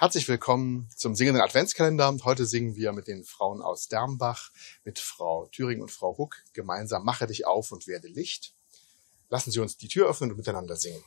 Herzlich willkommen zum singenden Adventskalender. Heute singen wir mit den Frauen aus Dermbach, mit Frau Thüring und Frau Huck gemeinsam Mache dich auf und werde Licht. Lassen Sie uns die Tür öffnen und miteinander singen.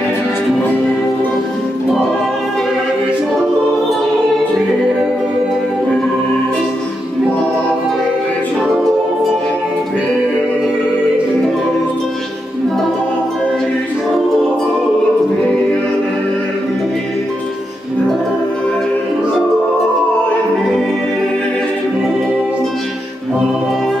Mache dich